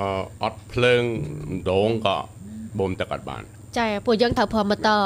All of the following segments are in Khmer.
អឺអត់ភ្លើងដងក៏បូមទឹកអត់បានចាពួកយើងត្រូវប្រើម៉ូទ័រ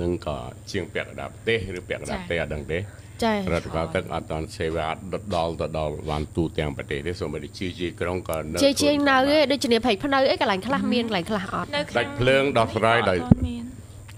នឹងក៏ជាងពាក់កណ្ដាលប្រទេសឬពាក់កណ្ដាលប្រទេសអត់ដឹងទេចារដ្ឋបាលទឹកអត់តន់សេវាអត់ដុតដល់ទៅដល់បានទូទាំងប្រទេសទេសូម្បីតែជាជាក្រុងក៏នៅជាជាងនៅឯដូចជាភ័យភ្នៅអីកន្លែងខ្លះមានកន្លែងខ្លះអត់នៅដាច់ភ្លើងដោះស្រាយដោយអត់មាន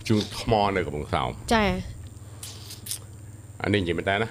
ជួងថ្មនៅកំពង់សោមចាអានេះនិយាយមែនតើណា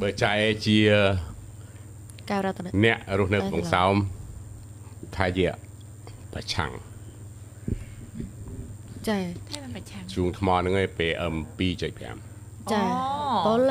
បើចែជាកៅរតនៈអ្នករស់នៅកំពង់សោម ថាជាប្រឆាំងចាតែមិនប្រឆាំងជួងថ្មហ្នឹងឯង PM 2.5ចាអូបុល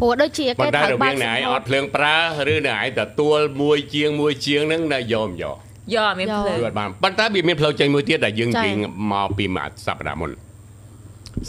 ព្រោះដូចជាប៉ុគេន្តែត្រូវរបៀងណែឯងអត់ភ្លើងប្រើឬណែឯងទទួលមួយជាងមួយជាងហ្នឹងដែលយកមិនយកយកអត់មានភ្លើងគឺអត់បានប៉ុន្តែវាមានផ្លូវចេញមួយទៀតដែលយើងនិយាយមកពីមួយសប្តាហ៍មុន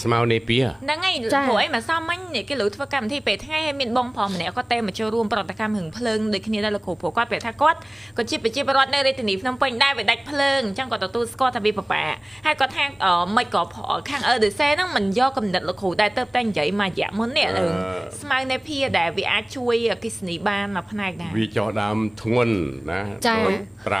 ស្មៅនេពីហ្នឹងហើយព្រោះអីមកសមមិញនេះគេលើធ្វើកម្មវិធីពេលថ្ងៃហើយមានបងប្រុសម្នាក់គាត់តែមកចូលរួមប្រតិកម្មរឿងភ្លើងដូចគ្នាដែរលោកគ្រូព្រោះគាត់ប្រាប់ថាគាត់ក៏ជាប្រជាពលរដ្ឋនៅរាជធានីភ្នំពេញដែរវាដាច់ភ្លើងអញ្ចឹងគាត់ទទួលស្គាល់ថាវាពិបាកហើយគាត់ថាអឺមិនក៏ខាងអឺដេសេហ្នឹងមិនយកកំណត់លោកគ្រូដែរទៅតែនិយាយមករយៈមុននេះរឿងស្មៅនេភាដែលវាអាចជួយអគ្គិសនីបានមួយផ្នែកដែរវាចោះដើមធ្ងន់ណាដោយប្រា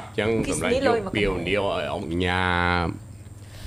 ប់ចឹងសម្រាប់យកពីវនីឲ្យអង្គញាទាំង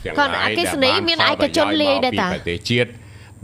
គាត់អគ្គិសនីមានឯកជនលាយដែរតាពីប្រទេសជាតិ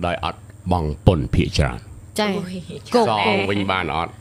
ដោយអត់បងពុនភាកច្រើនចាអូយគោកសងវិញបានអត់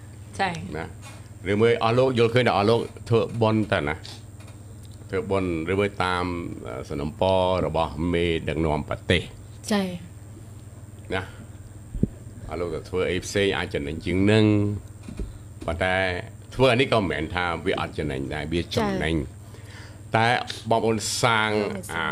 ចាណាឬមួយអស់លោកយល់ឃើញថាអស់លោកធ្វើបន់តើណាធ្វើបន់ឬមួយតាមសំណពររបស់មេដឹកនាំប្រទេសចាណាអស់លោកទៅធ្វើអីផ្សេងអាចចំណេញជាងនឹងប៉ុន្តែធ្វើអានេះក៏មិនមែនថាវាអត់ចំណេញដែរវាចំណេញ តែបងប្អូនសាងអា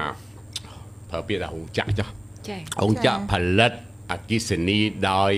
ប្រើពាក្យថាហុងចាក់ចុះចាហុងចាក់ផលិតអគិសនីដោយ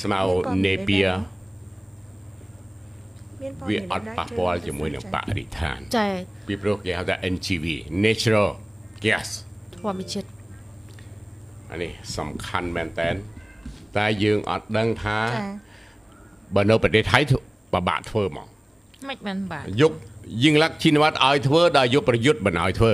ស្មៅនេពៀមានព័ត៌វាមានអត់ប៉ះពាល់ជាមួយនឹងបរិស្ថានចាពីព្រោះគេហៅថា NGV natural gas ធម្មជាតិអានេះសំខាន់មែនតើតែយើងអត់ដឹងថាចាបើនៅប្រទេសថៃធ្វើពិបាកធ្វើហ្មងមិនបានបាទយក យិងលក្ខឈិនវត្តឲ្យធ្វើដល់យកប្រយុទ្ធមិនឲ្យធ្វើ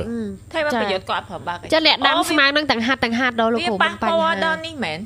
តែបើប្រយុទ្ធគាត់ប្រើបាក់ចាអ្នកដាំស្មៅនឹងទាំងហាត់ទាំងហាត់ដល់លោកវាគ្រូប៉ះពាល់ដល់នេះមែន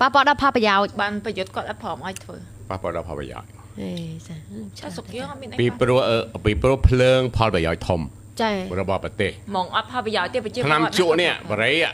ប៉ះពាល់ដល់ផលប្រយោជន៍បានប្រយុទ្ធគាត់អត់ព្រមឲ្យធ្វើប៉ះពាល់ដល់ផលប្រយោជន៍អេចាតែសុកយើងអត់មានអីពីព្រោះអឺពីព្រោះភ្លើងផលប្រយោជន៍ធំចារបស់ប្រទេសហ្មងអត់ផលប្រយោជន៍ទេប្រជាពលរដ្ឋឆ្នាំជក់នេះបរិយអ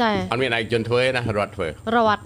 ចាត់មានឯកជនធ្វើទេណារដ្ឋធ្វើរត់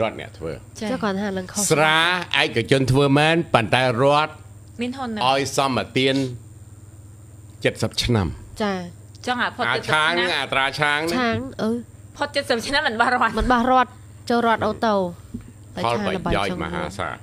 រដ្ឋអ្នកធ្វើចាគាត់ថានឹងខុសស្រាឯកជនធ្វើមែនប៉ុន្តែរដ្ឋមានហ៊ុនណាឲ្យសម្បទាន70ឆ្នាំចាចង់ឲ្យផុតអាចិត្តឆាងឆ្នាំហ្នឹងអាត្រាឆាងហ្នឹងឆាងអឺផុត70ឆ្នាំមិនបោះរត់មិនបោះរត់ចូលរត់អូតូផលប្រយោជន៍មហាសាល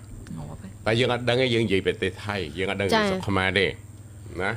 តែយើងអត់ដឹងទេយើងនិយាយប្រទេសថៃយើងអត់ដឹងពីស្រុកខ្មែរទេណា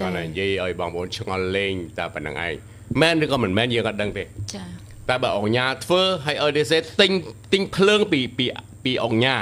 ចាចា៎និយាយឲ្យបងប្អូនឆ្ងល់លេងតែប៉ុណ្្នឹងឯងមែនឬក៏មិនមែនយើងអត់ដឹងទេចា តែបើអង្គញាធ្វើឲ្យឲ្យទេសេទិញទិញភ្លើងពីពីពីអង្គញា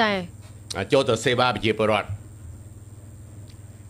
ចាចូលទៅសេវាប្រជាពលរដ្ឋ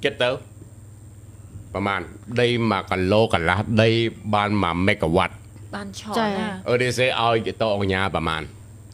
គិតទៅប្រហែលដី1គីឡូកន្លះដីបាន1មេហ្គាវ៉ាត់បានឆោតណាអឺទេសេឲ្យទៅអង្គញាប្រហែល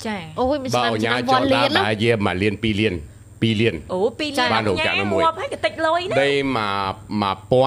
ចាអូយមួយបើឆ្នាំអង្គញាឆ្នាំចវង់ល់លៀដើរនបែរជា1លាន2លាន2លានអូពីរលានបានរោងចក្រមួយងាប់ហើយកតិចលុយណាដីមក1000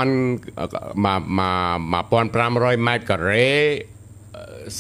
1500ម៉ែត្រការ៉េអឺ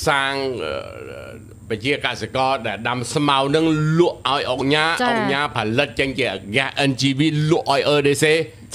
សាងអឺប្រជាកសិករដែលដាំស្មៅនឹងលក់ឲ្យអង្គញាអង្គញាផលិតចេញជា gas NGV លក់ឲ្យ EDC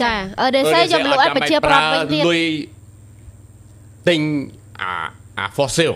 ចាអឺដេសេយកលក់ឲ្យប្រជាប្រដ្ឋវិញទៀតលុយទិញអាអា fossil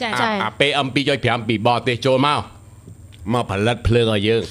ចាចាអា PM 2.5ពីបរទេសចូលមកមកផលិតភ្លើងឲ្យយើង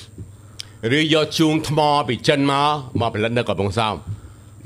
ឬយកជួងថ្មពីចិនមកមកផលិតនៅកំពង់សោម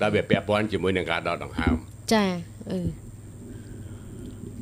ដែលវាពាក់ព័ន្ធជាមួយនឹងការដកដង្ហើមចាអឺ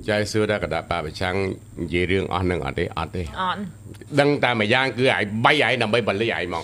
ចៃសួរថាកដាបាប្រឆាំងនិយាយរឿងអស់នឹងអត់ទេអត់ទេអត់ដឹងតែមួយយ៉ាងគឺឲ្យបីឲ្យដើម្បីបលិយឲ្យហ្មង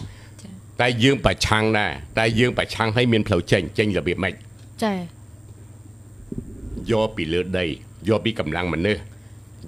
តែយើងប្រឆាំងដែរតែយើងប្រឆាំងឲ្យមានផ្លូវចេញចេញរបៀបម៉េចចាយកពីលើដីយកពីកម្លាំងមនុស្ស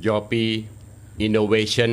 យកពី innovation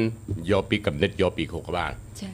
យកពីកំណត់យកពីខួរក្បាលចា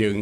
យើង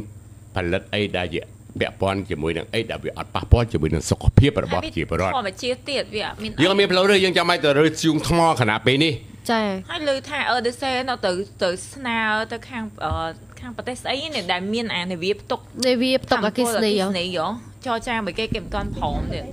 ផលិតអីដែលជា ពាក់ព័ន្ធជាមួយនឹងអីដែលវាអត់ប៉ះពាល់ជាមួយនឹងសុខភាពរបស់ប្រជាពលរដ្ឋធម្មជាតិទៀតវាអត់មានយើងអត់មានផ្លូវរើសយើងចាំបាច់ទៅរើសជូងថ្មខណៈពេលនេះចាហើយលើថាអឺដេសេនៅទៅទៅស្នើទៅខាងអឺខាងប្រទេសស្អីនេះដែលមានអានាវាផ្ទុកនេះវាផ្ទុកអគិសនីហ៎នីហ៎ចរចាមួយគេគេមិនទាន់ព្រមទៀត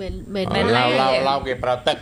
មែនមែនមែមែននឡៅហើយឡៅឡៅគេប្រើទឹក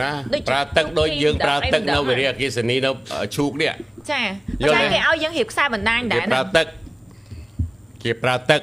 ណាដូចជាប្រើទឹកដូចយើងប្រើទឹកដនៅងវិរិយអគិសនីនៅឈូកនេះចាយល់តែទេគេឲ្យយើងរៀបខ្សែបណ្ដាញគេដែរប្រើណាទឹក គេប្រើទឹក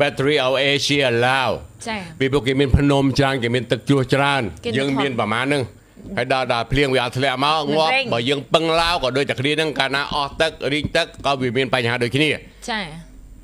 battery of Asia ឡាវចាពីព្រោះគេមានភ្នំច្រើនគេមានទឹកជ្រោះច្រើនគេយើងធំមានប្រមាណហ្នឹងហើយដល់ដល់ភ្លៀងវាអត់ធ្លាក់មកងាប់រែងបើយើងពឹងឡាវក៏ដូចតែគ្នាហ្នឹងកាលណាអស់ទឹករីងទឹកក៏វាមានបញ្ហាដូចគ្នាចា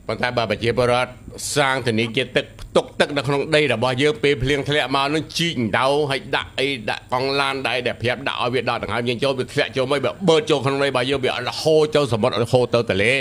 ប៉ុន្តែបើប្រជាពលរដ្ឋសាងធនីគារទឹកផ្ទុកទឹកនៅក្នុងដីរបស់យើងពេលភ្លៀងធ្លាក់មកនឹងជីកអណ្ដៅហើយដាក់អីដាក់កង់ឡានដែរដែលប្រាប់ដាក់ឲ្យវាដកដង្ហើមយើងចូលវាធ្លាក់ចូលមកវាបឺតចូលក្នុងដីរបស់យើងវាអត់ហូរចូលសមុទ្រអត់ហូរទៅទន្លេ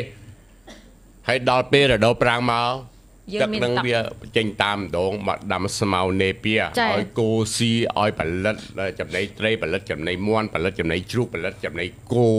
ហើយដល់ពេលរដូវប្រាំងមកយើងទឹកមាននឹងទឹកវាចេញតាមដងមកដាំស្មៅនេពីចា៎ឲ្យគោស៊ីឲ្យផលិតចំណីត្រីផលិតចំណីមាន់ផលិតចំណីជ្រូកផលិតចំណីគោ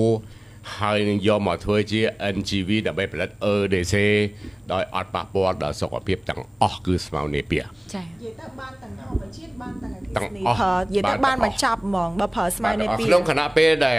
ហើយនឹងយកមកធ្វើជា NGV ដើម្បីផលិត EDC ដោយអត់ប៉ះពាល់ដល់សុខភាពទាំងអស់គឺស្មៅនេពីចានិយាយទៅបានទាំងធម្មជាតិបានទាំងអគ្គិទាំងសនីអស់ប្រើនិយាយទៅបាបាននទាំងអស់មកចាប់ហ្មងបើប្រើស្មៅនៃពីរក្នុងគណៈពេលដែល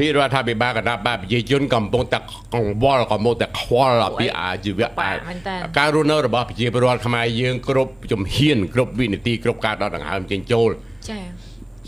រាជរដ្ឋាភិបាលគណៈបកប្រជាជនកំពុងតែកង្វល់កំពុងតែខ្វល់អំពីអាជីវៈបាក់មែនតើការរស់នៅរបស់ប្រជាពលរដ្ឋខ្មែរយើងគ្រប់ជំហានគ្រប់វិនាទីគ្រប់ការដកដង្ហើមចេញចូលចា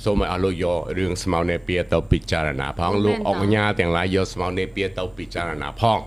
សូមឲ្យអស់លោកយករឿងស្មៅនេពីទៅពិចារណាផងមែនលោកតើអង្គញាទាំងឡាយយកស្មៅនេពីទៅពិចារណាផង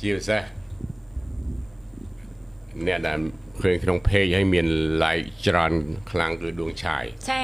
ជាពិសេសអ្នកដែលឃើញក្នុង page ឲ្យមាន like ច្រើនខ្លាំងគឺដួងឆាយចា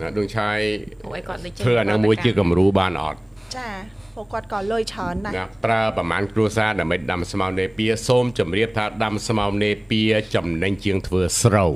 ណាដួងឆាយពួកឯងគាត់ដូចធ្វើអានឹងមួយជាគំរូបានអត់ចាពួកគាត់ក៏លុយច្រើនដែរណាប្រើប្រមាណគ្រួសារដើម្បីដាំស្មៅនេពីសូមជម្រាបថាដាំស្មៅនេពីចំណេញជាងធ្វើស្រូវ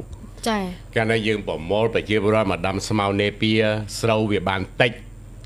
ចាកាលណាយើងប្រមូលប្រជាពលរដ្ឋមកដាំស្មៅនេពីស្រូវវាបានតិច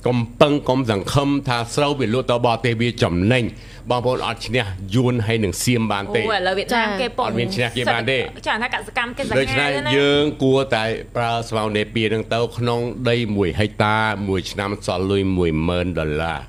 កុំពឹងកុំសង្ឃឹមថាស្រូវវាលក់ទៅបរទេសវាចំណេញបងប្អូនអត់ឈ្នះយួនហើយនឹងសៀមបានទេអូឥឡូវវៀតណាមគេពងអត់មានឈ្នះគេបានទេចាថាកសកម្មគេសាដូច្ហានេះវណាយើងគួរតែប្រើស្មៅនេពីនឹងទៅក្នុងដី1ហិកតាមួយឆ្នាំសល់លុយ10000ដុល្លារ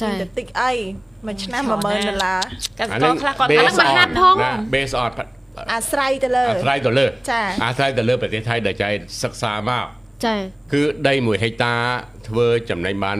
ចាតែតិចអីមួយឆ្នាំ10000ដុល្លារកសករខ្លះគាត់ base អាហ្នឹងមហា on ផងណា base on អាស្រ័យទៅលើអាស្រ័យទៅលើចា៎អាស្រ័យទៅលើប្រទេសថៃដែលចៃសិក្សាមកចាគឺដី1ហិកតាធ្វើចំណេញបាន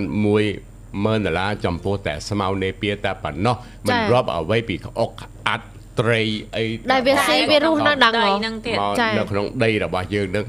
10000ដុល្លារចំពោះតែស្មៅនេពីតែប៉ុណ្ណោះមិនរាប់អ្វីពីក្អុកអាត់ត្រីអីដែលវាស៊ីវារស់នៅដល់ដីហ្មងហ្នឹងទៀតមកចា៎នៅក្នុងដីរបស់យើងនឹង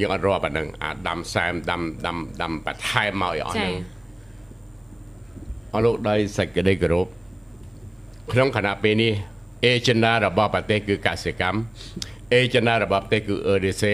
យើងអត់រាប់អាហ្នឹងអាដាំសែមដាំដាំដាំបន្ថែមមកឲ្យអស់ចាហ្នឹងអរលោកដោយសេចក្តីគោរពក្នុងគណៈពេលនេះ agenda របស់ប្រទេសគឺកសិកម្ម agenda របស់ប្រទេសគឺ EDC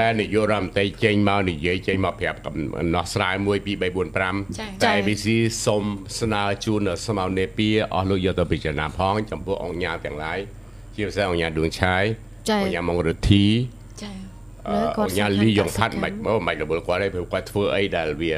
ដែលនាយករដ្ឋមន្ត្រីចេញមកនិយាយចេញមកប្រាប់កំណោះស្រាយ1 2 3 4 5ចា៎តែ ABC សូមស្នើជូនដល់ស្មៅនេពីអស់លោកយកទៅពិចារណាផងចំពោះអង្គញាទាំងឡាយជាពិសេសអង្គញាដួងឆាយចា៎អង្គញាមករិទ្ធីចាអឺគាត់អង្គញាសំខាន់លីយ៉ុងផាត់កសិកម្មមិនអូមិនរបុលគាត់ទេព្រោះគាត់ធ្វើអីដែលវា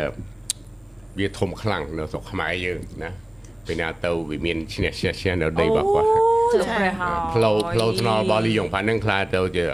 វាធំខ្លាំងនៅស្រុកខ្មែរយើងណា ពេលណាទៅវាមានឈ្នះឈ្នះឈ្នះនៅដីរបស់គាត់ជប់ព្រះហោផ្លូវផ្លូវថ្នល់របស់លីយ៉ុងផាត់ហ្នឹងខ្លាចទៅជា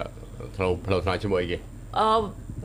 ផ្លូវផ្លូវថ្នល់ជាមួយគេអឺ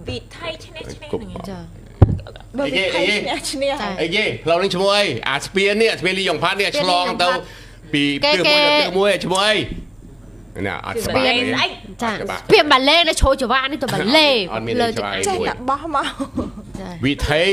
វិថៃឈ្នះឈ្នះហ្នឹងចាបើអីវាគេថៃអីគេឈ្នះឈ្នះចា៎អីគេផ្លូវនេះឈ្មោះអីអាស្ពាននេះស្ពានលីយ៉ុងផាត់នេះឆ្លងទៅពីគេទិសមួយគេទៅទិសមួយឈ្មោះអីណាអត់ច្បាស់ស្ពានទេស្អីចាអត់ច្បាស់ពីបាឡេនៅឈរចង្វាក់នេះទៅបាឡេអត់មានលើច្បាស់អីចេះមួយតែបោះមកចាវិថី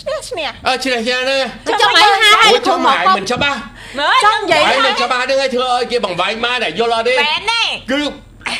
ឈ្នះឈ្នះអើឈ្នះឈ្នះហ្នឹងចង់ឲ្យហាអូយចុះមកមិនច្បាស់មើលចង់និយាយហើយថាមិនច្បាស់ហ្នឹងឲ្យធ្វើឲ្យគេបង្វែងមកតែយល់អត់ទេមែនទេគឺ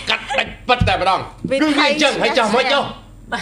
កាត់ដាច់ប៉ិតតែម្ដងវិថីគឺវាអញ្ចឹងហើយចោះមកចុះ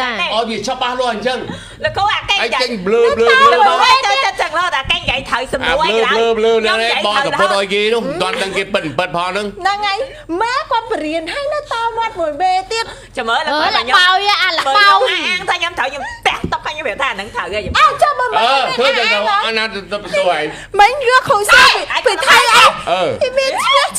ចាឲ្យវាច្បាស់លាស់អញ្ចឹងលោកគ្រូអាកេងហើយចាចេញប្លឺប្លឺប្លឺលោកគ្រូទៅទៅចឹងលោតអាកេងនិយាយត្រូវសំអានួរប្លឺឯងប្លឺប្លឺហ្នឹងខ្ញុំនិយាយឯងបងសពុតឲ្យគេនោះមិនទាន់ដឹងគេប៉ិនប៉ិតផងហ្នឹងហ្នឹងហើយម៉ែគាត់បរៀនឲ្យនៅតមាត់មួយមេទៀតចាំមើលលោកអើគ្រូលខ្ញុំបោយអាលបើបោខ្ញុំយអាងថាខ្ញុំត្រូវខ្ញុំផ្ទះតុ កខ្ញុំប្រាប់ថាហ្នឹងត្រូវហើយខ្ញុំអើចាំមើលអឺមើលធ្វើចឹងទៅអាណាទៅទៅហើយមិញវាគ្រូសាស្ត្រពីថៃអីអឺពីមានឈ្នះ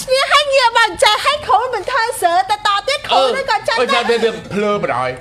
ឈ្នះឲ្យងាកមកចេះឲ្យគ្រូមិនធ្វើសើតតទៀតគ្រូនេះក៏ចាញ់អឺដែចាំរវាវាភ្លើបដ ாய்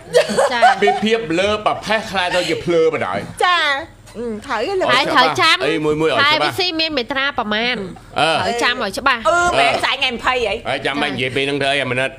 ចាវាភាពភ្លើប្រផេះខ្លាយទៅជាភ្លើបដ ாய் ចាអឺ ត្រូវហើយលោកហើយត្រូវចាំអីមួយមួយឲ្យហើយច្បាវាស់ស៊ីមានមេត្រាប្រមាណអឺត្រូវចាំឲ្យច្បាស់អឺមែនស្អែកថ្ងៃ20ហីហើយចាំបាច់និយាយពេលហ្នឹងធ្វើអីអាមិនិត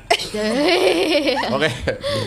អូខេ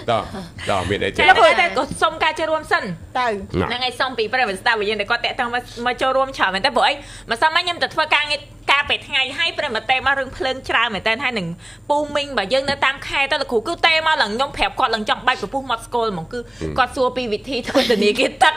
តោះតោះមានអីទេចាលោកគ្រូតែក៏សុំការចូលរួមសិនទៅហ្នឹងហើយសុំពីប្រិយមិត្តស្ដាប់វិញតែគាត់តាក់ទងមកមកចូលរួមច្រើនមែនតើព្រោះអីមកសុំមកខ្ញុំទៅធ្វើការងារ ការពេលថ្ងៃហើយប្រិយមិត្តតែមករឿងភ្លើងច្រើនមែនតើហើយនឹងពូមីងបើយើងនៅតាមខេត្តទៅលោកគ្រូគឺតែមកឡើងខ្ញុំប្រាប់គាត់ឡើងចង់បាច់ពពុះមកស្គលហ្មងគឺគាត់សួរពីវិធីធ្វើធនាគារទឹក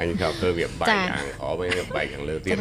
អញខំធ្វើវាបែកអាងអវិញបែកខាងលើទៀត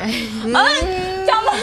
អើយចាំមក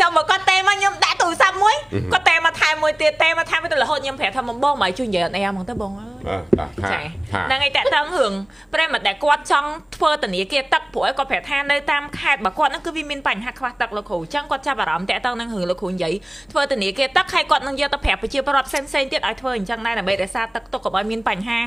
ចាំមកគាត់តែមកខ្ញុំដាក់ទូរស័ព្ទមួយគាត់តែមកថែមមួយទៀតតែមកថែមមួយទៅរហូតខ្ញុំប្រាប់ថាមកបងមកជួយនិយាយអត់អីហ្មងទៅបង អើយអឺតាថាចាថាហ្នឹងហើយតាក់តងរឿងប្រិមត្តដែលគាត់ចង់ធ្វើធនាគារទឹកព្រោះឲ្យគាត់ប្រាប់ថានៅតាមខេត្តរបស់គាត់ហ្នឹងគឺវាមានបញ្ហាខ្វះទឹកលោកគ្រូអញ្ចឹងគាត់ចាប់អារម្មណ៍តាក់តងនឹងរឿងលោកគ្រូនិយាយធ្វើធនាគារទឹកហើយគាត់នឹងយកទៅប្រាប់ប្រជាពលរដ្ឋផ្សេងផ្សេងៗទៀតឲ្យធ្វើអញ្ចឹងដែរដើម្បីរក្សាទឹកទុកកុំឲ្យមានបញ្ហា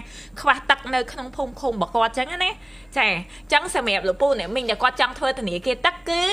ខ្វះទឹកនៅក្នុងភូមិឃុំរបស់គាត់អញ្ចឹងណាចាអញ្ចឹងសម្រាប់លោកពូអ្នកមីងដែលគាត់ចង់ធ្វើធនាគារទឹកគឺ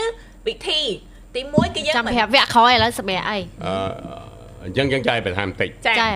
វិធីទី1គឺយើងចាំប្រាប់វគ្គក្រោយឥឡូវសម្រាប់អីអឺអញ្ចឹងយើងចង់ឲ្យបន្ថែមបន្តិចចាចា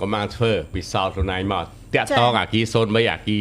ក៏បានធ្វើពិសោធន៍ខ្លួនឯងមកតាក់តងអាគី03អាគី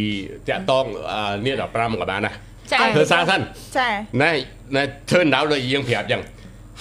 តាក់តងអានេះ15ក៏បានដែរចាធ្វើសារសិនចាណែណែធ្វើដៅដូចយើងប្រាប់អញ្ចឹង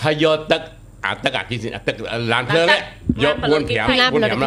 ហើយយកទឹកអាទឹកអាគីអាទឹកឡានភ្លើងនេះយក4 5 4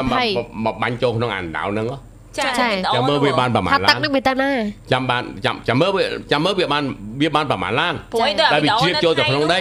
5មកបាញ់ចូលក្នុងអាដៅហ្នឹងហ៎ចាចាចាំមើលវាបានប្រមាថាណទឹកឡាននឹងវាទៅណាចាំបានចាំចាំមើលវាចាំមើលវាបានវាបានប្រមាណឡានព្រោះឲ្យដល់តែវាជ្រាបចូលទៅក្នុងដី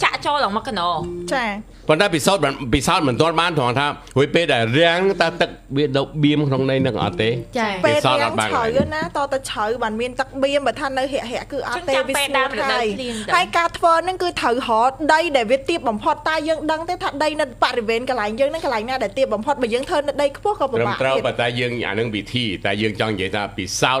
ចាក់ចូលឡើងមកកណោចាប៉ុន្តែពិសោធន៍មិនពិសោធន៍មិនទាន់បានត្រង់ថាហួយពេលដែលរាំងតើទឹកវាដុបបៀមក្នុងនៃនឹងអត់ទេចាពេលពិសោធន៍អរាំត់ងបានឆៅណាតតឆៅបានមានទឹកបៀមបើថានៅរាក់រាក់គឺអត់ទេវាស្រួលហើយហើយការធ្វើហ្នឹងគឺត្រូវរកដីដែលវាទាបបំផុតតែយើងដឹងទេថាដីនៅបរិវេណកន្លែងយើងហ្នឹងកន្លែងណាដែលទាបបំផុតបើយើងធ្វើនៅដីខ្ពស់ក៏ពិត្រឹមបាកត្រូវទៀតប៉ុន្តែយើងអានឹងវិធីតែយើងចង់និយាយថាពិសោធ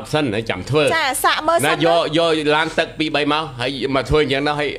ន៍សិនហើយចាំធ្វើចាសាក់មើលសិណានយកយកឡានទឹក2 3មកហើយមកធ្វើអញ្ចឹងទៅហើយ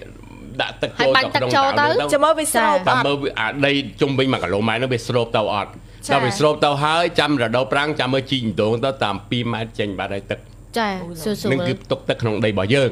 ដាក់ទឹកហើយចូលបាញ់ទៅទឹកក្នុងចូលទៅដៅចាំមើលវាស្រូបតាមអត់មើលវាអាដីជុំវិញ1គីឡូម៉ែត្រនោះវាស្រូបទៅអត់ចាដល់វាស្រូបទៅហើយចាំរដូវប្រាំងចាំមើលជីកដងទៅតាម2ម៉ែត្រចេញបាត់ហើយទឹកចាសួរសួរនឹងគឺទុកទឹកក្នុងដីរបស់យើង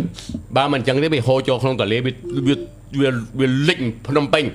បើមិនអញ្ចឹងទេវាហូរចូលក្នុងទន្លេវាវាវាវាលិចភ្នំពេញ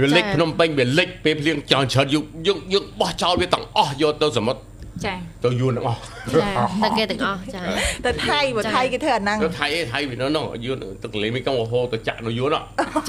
វាលិចភ្នំពេញវាលិចពេលភ្លៀងចោលច្រើនយើងយើងយើងបោះចោលវាទាំងអស់យកទៅសមុទ្រ ចាទៅយួនទាំងអស់ចាទឹកគេទាំងអស់ចាទៅថៃបើថៃគេធ្វើអាហ្នឹងទៅថៃឯងថៃវានៅនោះយួនទឹកទន្លេមិនកំហូរទៅចាក់នៅយួនហ៎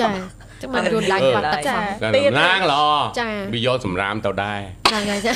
ចាចឹងមកយួនឡើងបាត់ទឹកចាផងតែទៀតណាងល្អចាវាយកសម្រាមទៅដែរចាចាចា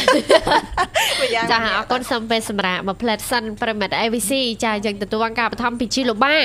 វាយ៉ាងចាអរគុណសូមពេលសម្រាប់មកផ្លែតសិនប្រិមិត្ត AVC ចាយើងទទួលបានការបឋមពីជីលូបា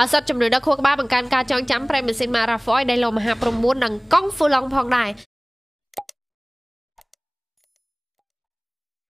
អសតជំនួយដល់ខួរក្បាលបង្កើនការចងចាំប្រិមិត្តស៊ីនម៉ារ៉ាហ្វយដែលលោកមហាប្រមួននិងកុងហ្វូឡុងផងដែរ